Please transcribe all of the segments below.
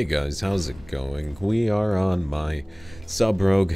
Hey guys, how's it going? We are on my sub-rogue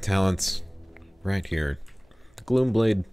talents right here. Gloomblade,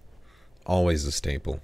always a staple.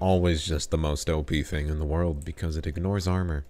Always just the most OP thing in the world because it ignores armor.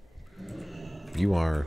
You are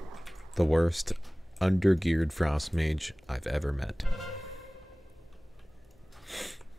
the worst undergeared frost mage I've ever met.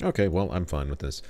Okay, well, I'm fine with this.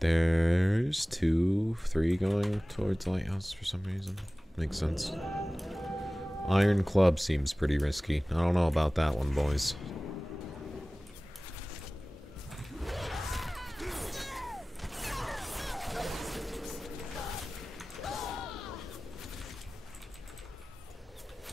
There's two, three going towards Lighthouse for some reason. Makes sense. Iron Club seems pretty risky. I don't know about that one, boys.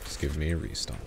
Just give me a restart.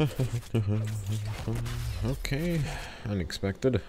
okay, unexpected.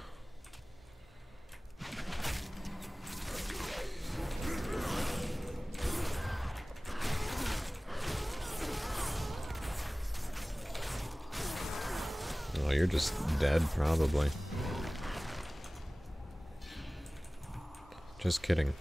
Oh, you're just dead, probably. Just kidding.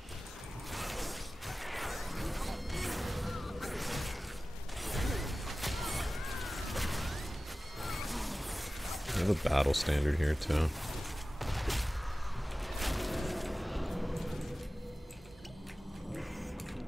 Battle standard here too.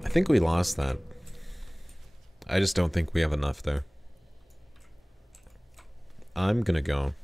I think we lost that. I just don't think we have enough there. I'm gonna go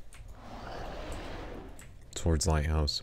towards Lighthouse.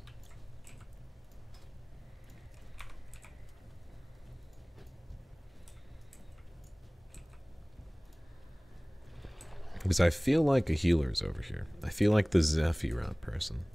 Because I feel like a healer's over here. I feel like the Zephyr person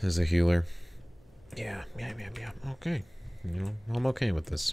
is a healer. Yeah, yeah, yeah, yeah. Okay. You know, I'm okay with this.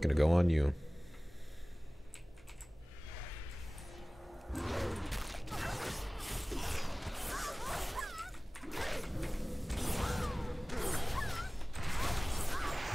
Gonna go on you.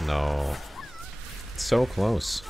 No. so close.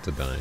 Want to die.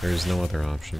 There is no other option.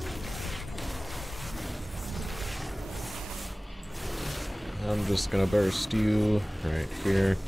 I'm just gonna burst you right here.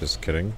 Just kidding.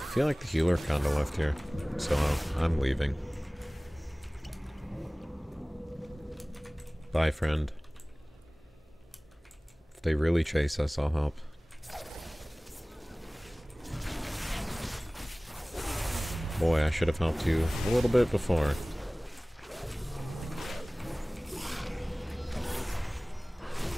I feel like the healer kinda left here, so I'm leaving. Bye, friend. If they really chase us, I'll help. Boy, I should have helped you a little bit before.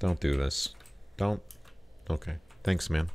Don't do this. Don't. Okay. Thanks, man.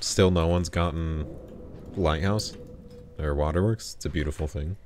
Still no one's gotten Lighthouse or Waterworks. It's a beautiful thing.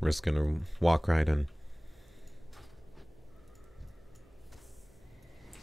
We're just gonna walk right in.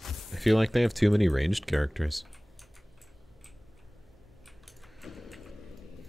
I feel like they have too many ranged characters.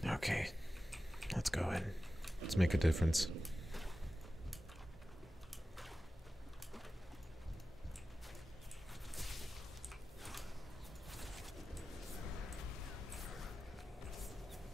Okay, let's go in. Let's make a difference.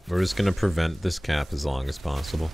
We're just gonna prevent this cap as long as possible.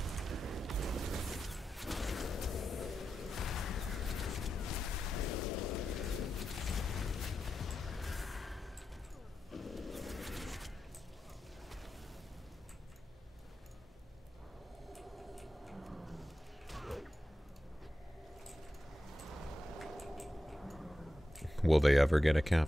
ever get a cap?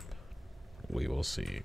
We will see.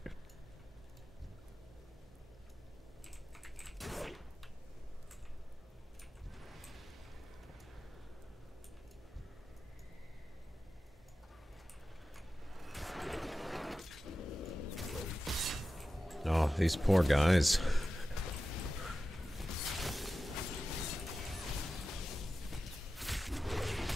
Oh, these poor guys.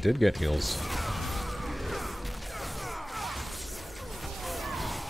Did get heals.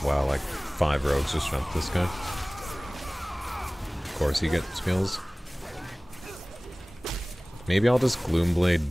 Wow, like five rogues just jumped this guy. Of course he gets heals. Maybe I'll just Gloomblade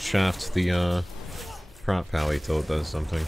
shaft the uh, prot pally till it does something.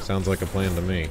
Sounds like a plan to me.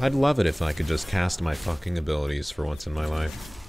I'd love it if I could just cast my fucking abilities for once in my life.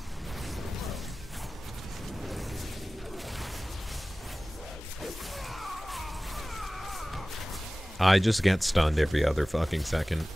I just get stunned every other fucking second.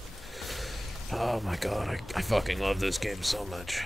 Oh my god, I, I fucking love this game so much.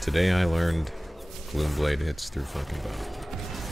Today I learned Gloomblade hits through fucking BoP.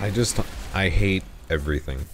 I just, I hate everything.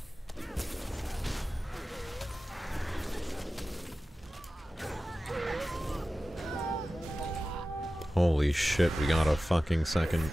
Holy shit, we got a fucking second,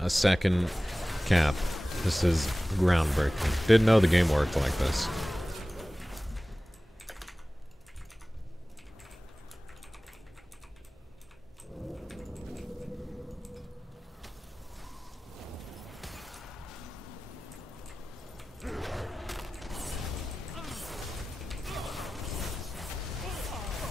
a second cap. This is groundbreaking. Didn't know the game worked like this.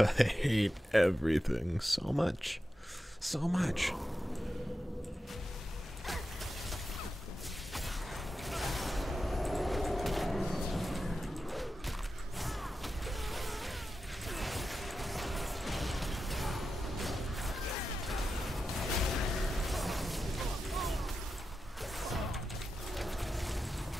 I hate everything so much. So much.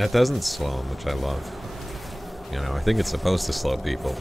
That doesn't slow them, which I love. You know, I think it's supposed to slow people.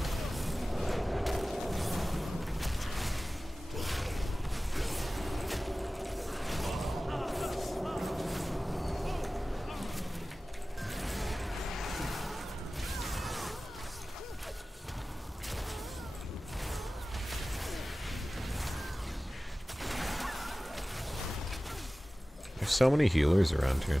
So many healers around here.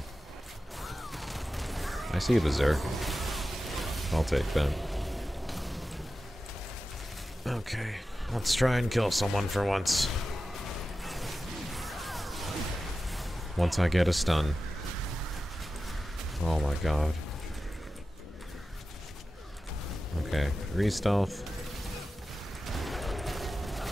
I see a berserk. I'll take that. Okay, let's try and kill someone for once. Once I get a stun. Oh my god. Okay, re-stealth.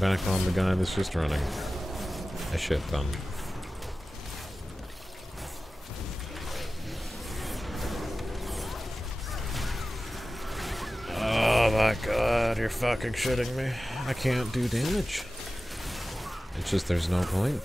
Back on the guy that's just running. A shit ton. Oh my god, you're fucking shitting me. I can't do damage. It's just there's no point.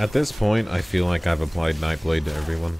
At this point, I feel like I've applied Nightblade to everyone.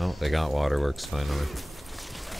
Oh, they got Waterworks finally.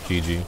GG.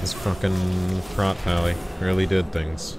This fucking prot pally really did things.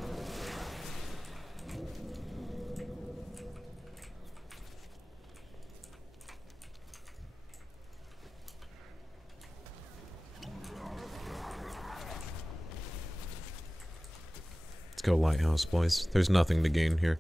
Go lighthouse, boys. There's nothing to gain here.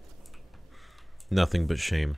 Nothing but shame.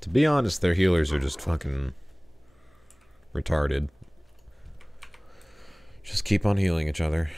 To be honest, their healers are just fucking retarded. Just keep on healing each other.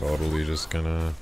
Totally just gonna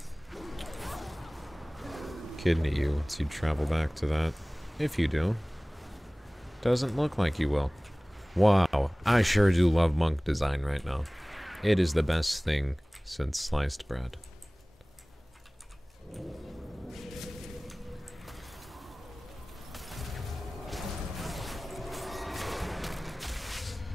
kidney you once you travel back to that. If you do. Doesn't look like you will. Wow, I sure do love monk design right now. It is the best thing since sliced bread.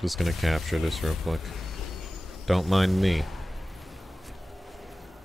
Just gonna capture this real quick. Don't mind me.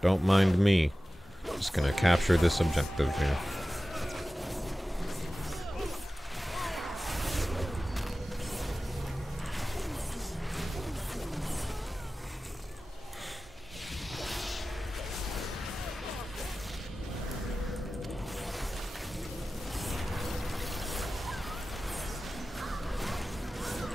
Don't mind me. Just gonna capture this objective here.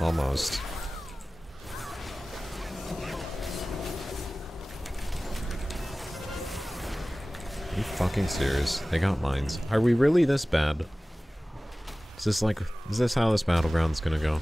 Almost. Are you fucking serious? They got mines. Are we really this bad? Is this like, is this how this battleground's gonna go?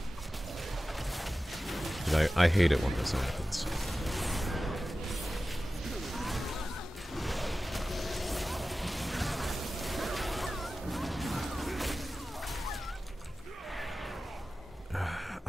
I, I hate it when this happens.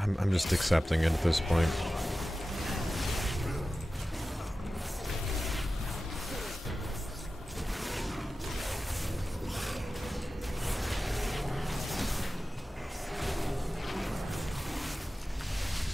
I'm, I'm just accepting it at this point.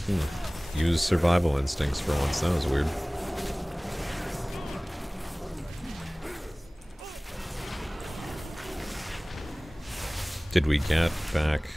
Hmm. Use survival instincts for once. That was weird. Did we get back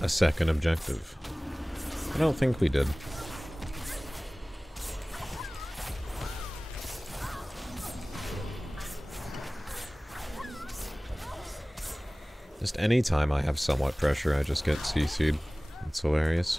a second objective? I don't think we did. Just any time I have somewhat pressure, I just get CC'd. It's hilarious.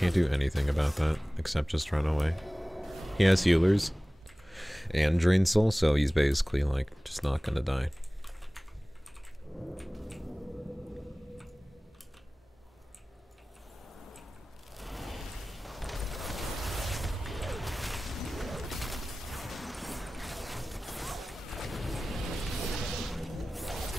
Can't do anything about that, except just run away. He has healers and Drain Soul, so he's basically like just not gonna die.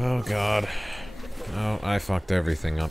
Oh god. Oh, I fucked everything up.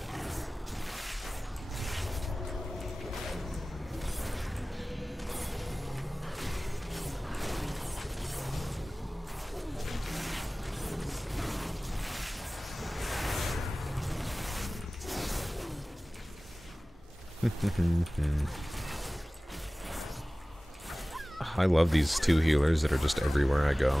I love these two healers that are just everywhere I go.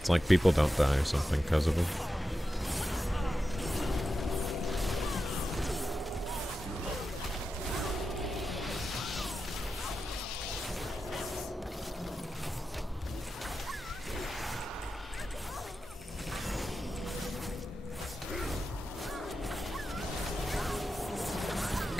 It's like people don't die or something because of them.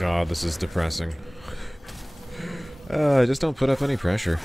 God, this is depressing. Uh, just don't put up any pressure.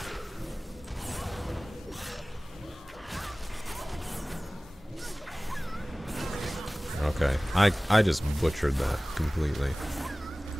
Okay, I, I just butchered that completely.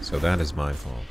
So that is my fault.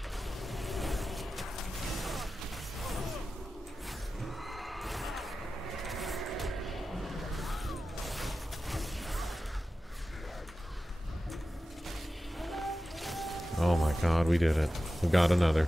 We did it. We got another.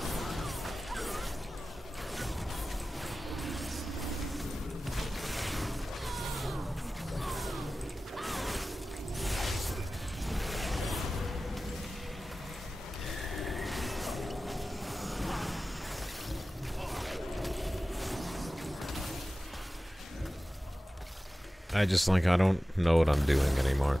I just, like, I don't know what I'm doing anymore.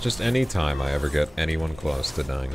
Just any time I ever get anyone close to dying.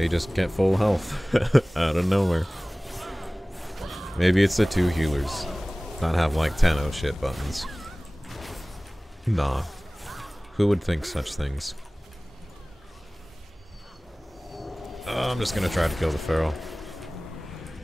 They just get full health out of nowhere. Maybe it's the two healers Not have like 10 oh shit buttons. Nah. Who would think such things? Oh, I'm just gonna try to kill the feral.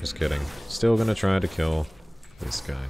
Just kidding. Still gonna try to kill this guy.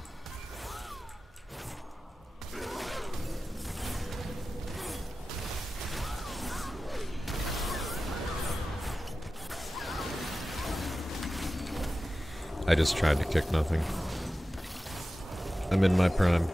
I just tried to kick nothing. I'm in my prime.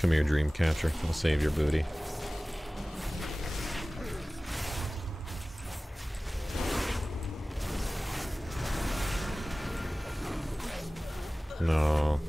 Come here, Dreamcatcher. I'll save your booty. No.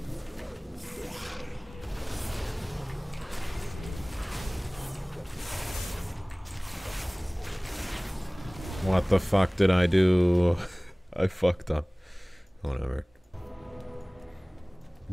What the fuck did I do? I fucked up. Whatever.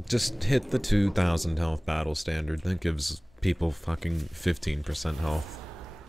Just hit the 2000 health battle standard. That gives people fucking 15% health.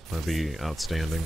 That'd be outstanding.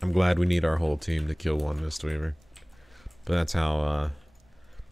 I'm glad we need our whole team to kill one Mistweaver. But that's how, uh...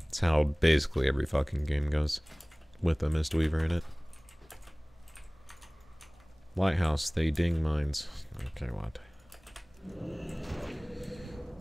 That's how basically every fucking game goes. With a Mistweaver in it. Lighthouse, they ding mines. Okay, what?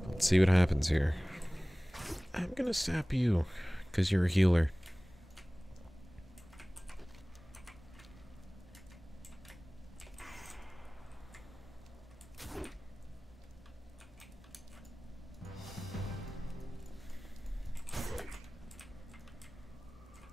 Let's see what happens here. I'm gonna sap you, because you're a healer.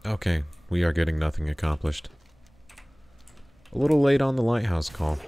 Okay, we are getting nothing accomplished. A little late on the lighthouse call.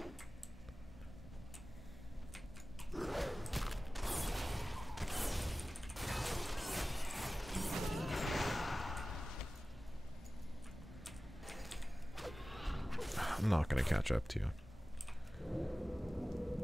I'm not going to catch up to you.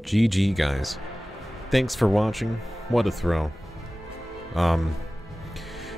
GG, guys. Thanks for watching. What a throw. Um,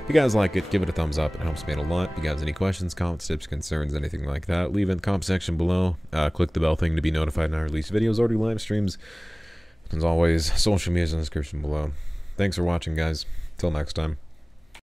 if you guys like it, give it a thumbs up. It helps me out a lot. If you guys have any questions, comments, tips, concerns, anything like that, leave in the comment section below. Uh, click the bell thing to be notified when I release videos or do live streams. As always, social media is in the description below. Thanks for watching, guys. Till next time.